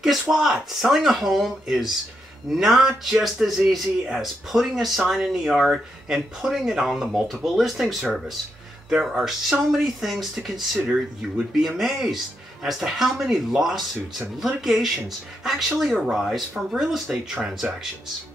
Guess what? Selling a home is not just as easy as putting a sign in the yard and putting it on the multiple listing service. There are so many things to consider you would be amazed as to how many lawsuits and litigations actually arise from real estate transactions.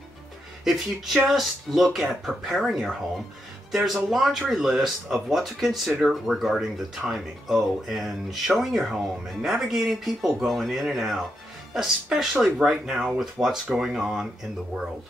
If you just look at preparing your home, there's a laundry list of what to consider regarding the timing. Oh, and showing your home and navigating people going in and out, especially right now with what's going on in the world.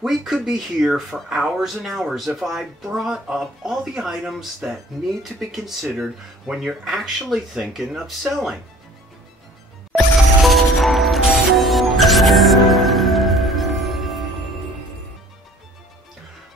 We could be here for hours and hours if I brought up all the items that need to be considered when you're actually thinking of selling.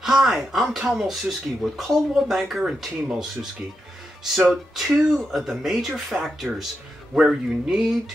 Hi, I'm Tom Olsewski with Coldwell Banker and Team Olsewski. So two of the major factors where you need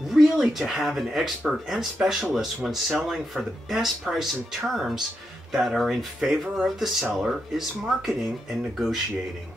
really to have an expert and specialist when selling for the best price and terms that are in favor of the seller is marketing and negotiating.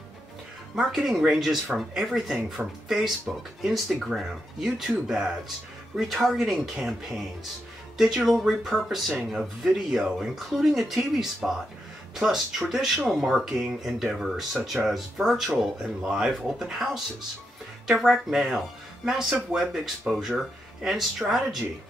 Marketing ranges from everything from Facebook, Instagram, YouTube ads, retargeting campaigns, digital repurposing of video, including a TV spot, plus traditional marketing endeavors such as virtual and live open houses, direct mail, massive web exposure, and strategy.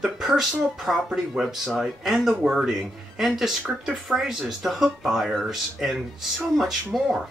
The personal property website and the wording and descriptive phrases to hook buyers and so much more.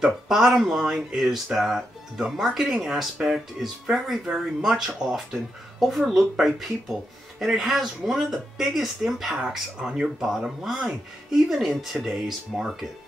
The bottom line is that the marketing aspect is very, very much often overlooked by people, and it has one of the biggest impacts on your bottom line, even in today's market.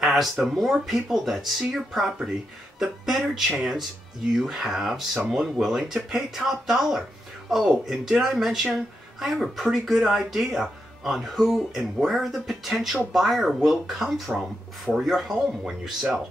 As the more people that see your property, the better chance you have someone willing to pay top dollar. Oh, and did I mention I have a pretty good idea on who and where the potential buyer will come from for your home when you sell.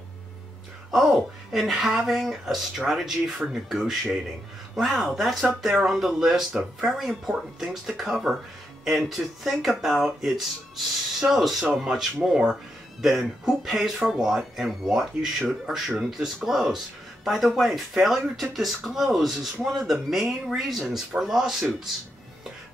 Oh, and having a strategy for negotiating. Wow, that's up there on the list of very important things to cover and to think about it's so, so much more than who pays for what and what you should or shouldn't disclose. By the way, failure to disclose is one of the main reasons for lawsuits.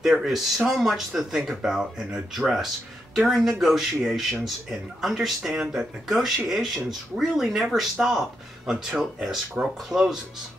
There is so much to think about and address during negotiations and understand that negotiations really never stop until escrow closes.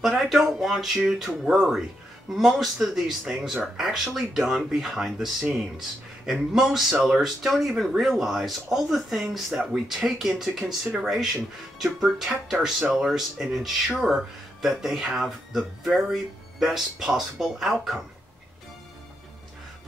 But I don't want you to worry. Most of these things are actually done behind the scenes. And most sellers don't even realize all the things that we take into consideration to protect our sellers and ensure that they have the very best possible outcome.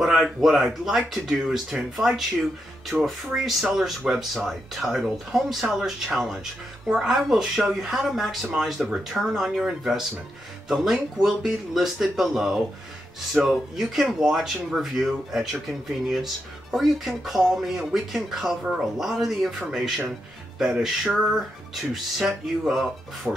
But I, what I'd like to do is to invite you to a free seller's website titled Home Sellers Challenge, where I will show you how to maximize the return on your investment. The link will be listed below, so you can watch and review at your convenience, or you can call me and we can cover a lot of the information that is sure to set you up for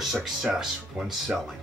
success when selling.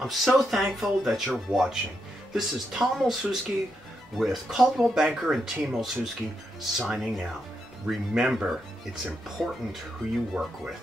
I'm so thankful that you're watching. This is Tom Olsewski with Coldwell Banker and Team Olsewski signing out. Remember, it's important who you work with.